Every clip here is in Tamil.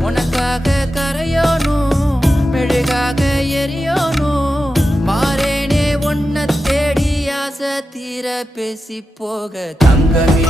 உனக்காக கரையோனும் மெழுகாக எரியோனும் மாறேனே உன்னை தேடி ஆசை தீர பேசி போக தங்கமே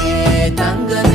தங்கமே தங்கமே.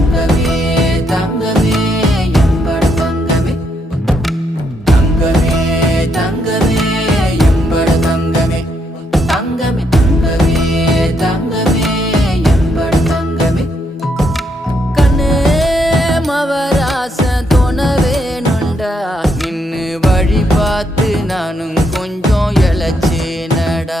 வழி பார்த்து நானும் கொஞ்சம் இழைச்சேனடா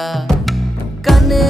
கண்ணு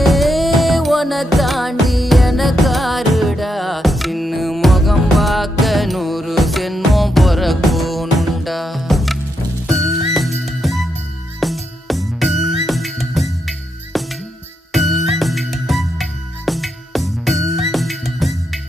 உன தாண்டி